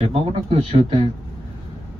えまもなく終点、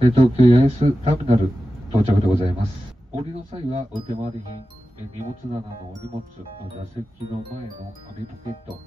え東京八重洲ターミナル到着でございます。降りの際はお手回り品、え荷物棚のお荷物、座席の前の網ポケット、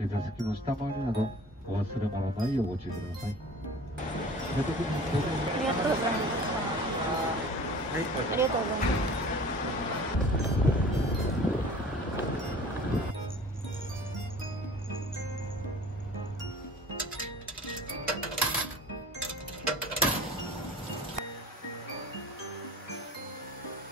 え座席の下回りなどお忘れ物ないようご注意ください。ありがとうございます。ありがとうございます。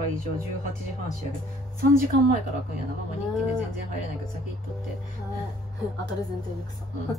会場18時半仕上げ。3時間前から開くんやな。ママ人気で全然入れないけど先行っとって、当たる前提で草。うん、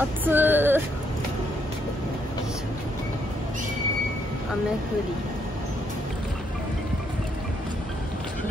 暑ー雨降り。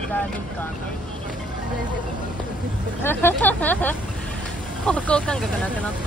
左かな 方向感覚なくなった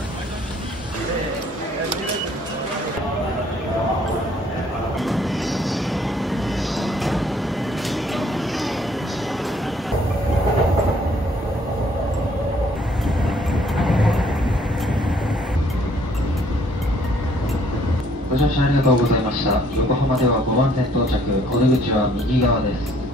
ご乗車ありがとうございました。横浜では5番線到着、お出口は右側です。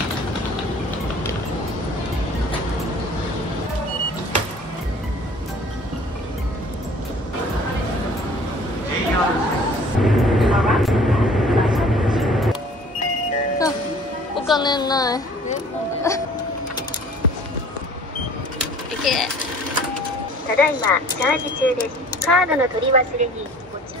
チャージ中です。カードの取り忘れに。ご注意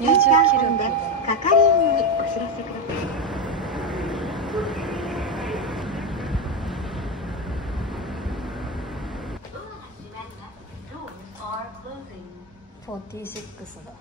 入場記録で係員にお知らせください。46だ。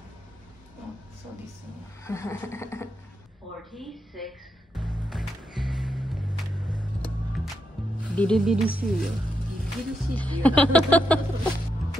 そうですね。ビルビルしいよな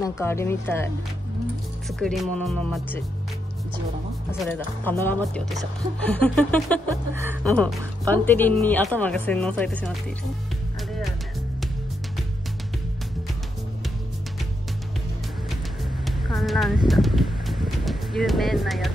なんかあれみたい。作り物の街。ジオラマ？あそれだ。パノラマって言おうとしちゃった。もうバンテリンに頭が洗脳されてしまっている。あれやね観覧車。有名なやつ。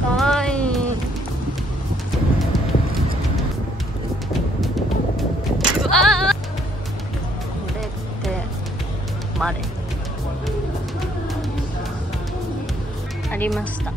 かわいいマレありました。あ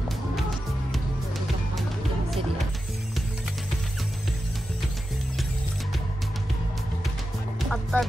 ったあっ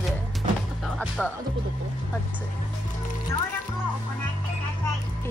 た？あどこどこ？あっち。登録を行ってください。ピー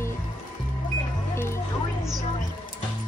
ピー同一証明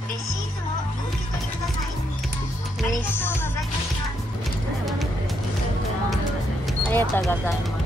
レシートを入力してください。よしございました。ありがとうございます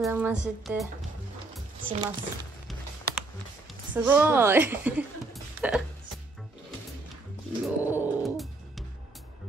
お邪魔してします。すごい。よ ー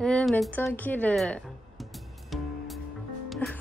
えー、めっちゃ綺麗。なんか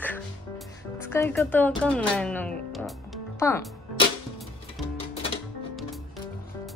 使い方わかんないのが。パン。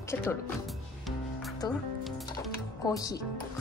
ケトルかとコーヒー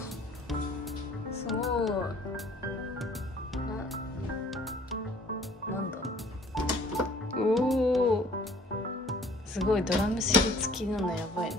すごいドラム式付きなのやばいな。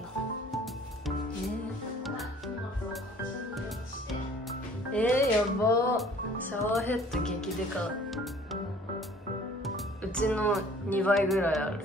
えー、えー、やば。シャワーヘッド激デカうちの2倍ぐらいある。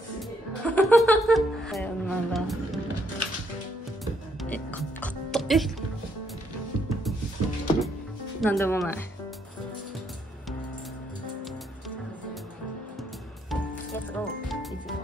さよなら。えか買った？え？なんでもない。レッツゴーいつも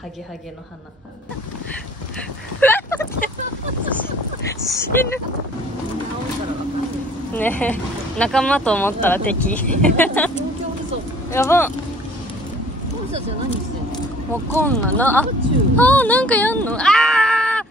ハゲハゲの花。死ぬ。ねえ仲間と思ったら敵。やば。わかんない。なああーなんかやんの？ああ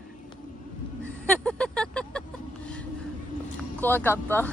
怖かった。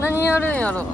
何やるんやろ？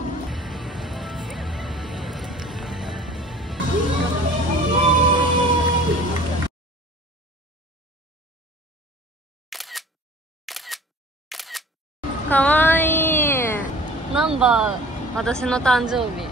いナンバー私の誕生日。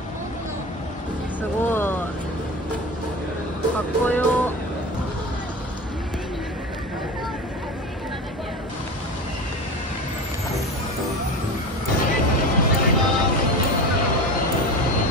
すごい。かっこよ。お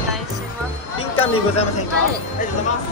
願いします。林間類ござい。ませんか、ありがとうございます。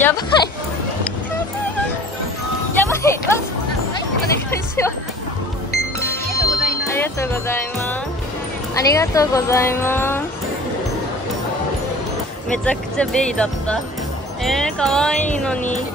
やばい。やばい。あお願いします。ありがとうございます。ありがとうございます。めちゃくちゃベイだった。えー、かわいいのに。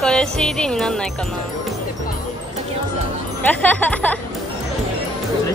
これ CD になんないかな。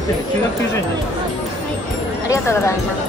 990円になりますありがとうございます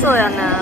そうやね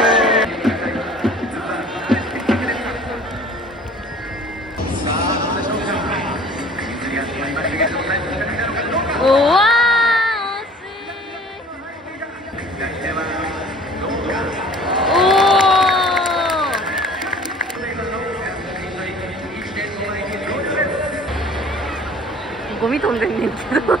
ゴミ飛んでんねんけど。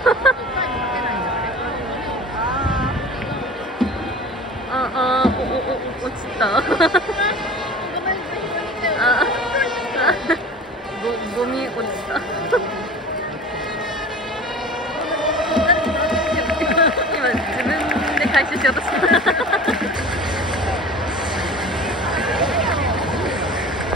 ああおおお落ちた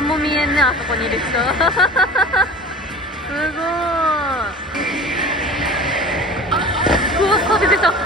何も見えんねあそこにいる人。すごい。うわ風出た。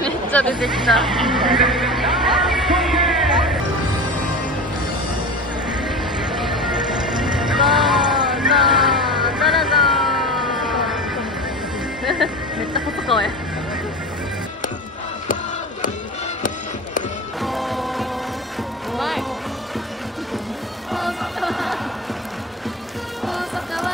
めっちゃ出てきた。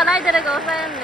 あとはライデルが抑えんね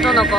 んどの子？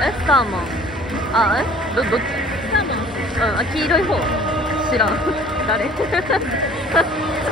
えスターマン。あえどどっち？スターマン。うんあ黄色い方。知らん。誰？そ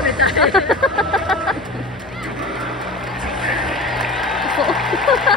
れ誰？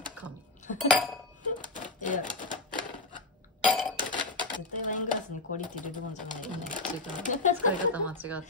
手づかみ 絶対ワイングラスに氷って入れるもんじゃないよね。ちょっと使い方間違ってよし。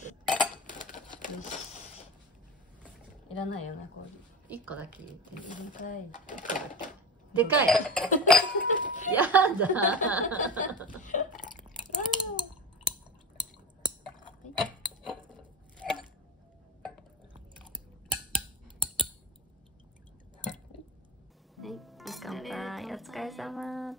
いらないよね氷一個だけ入れて入れたい。一個だけ。でかい。やだ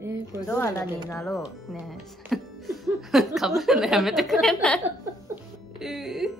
えー、これドアラになろうね。えかぶるのやめてくれない？え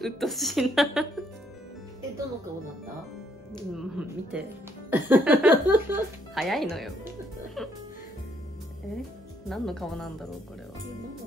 うっとうしいな。えどの顔だった？うん見て。早いのよ。え？何の顔なんだろうこれは。何の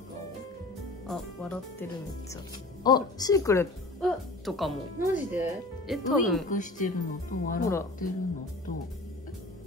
あ笑ってるめっちゃ。あシークレッ顔トかも。マジで？え多ウイン分クしてるのと笑ってるのと。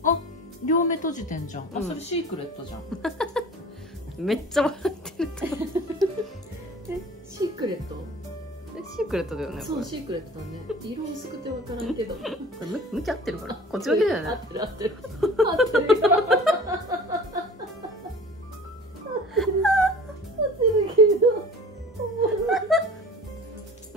あ両目閉じてんじゃん、あうん。それシークレットじゃん。めっちゃ笑ってる えシークレット？えシークレットだよねそうシークレットだね。色薄くて分からんけど。これ向向き合ってるから。こっちだけだよね合ってる合ってる。合ってるよ。合ってる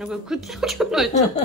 なんか口の距離ちゃった。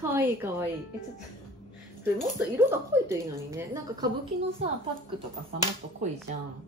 かわいいかわい。いえちょっと。それもっと色が濃いといいのにね。なんか歌舞伎のさパックとかさもっと濃いじゃん。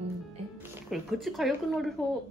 うん。えこれ口痒くなる方。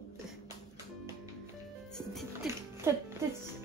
てててて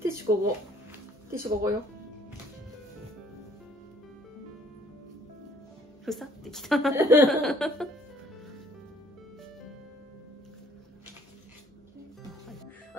ティッシュここティッシュここよふさってきた。あ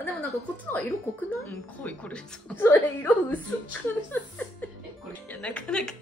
でもなんかこっちの方が色濃くない？うん、濃いこれ。それ色薄くえ、これ。いや、なかなか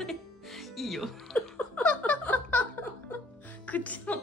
いいよ。口元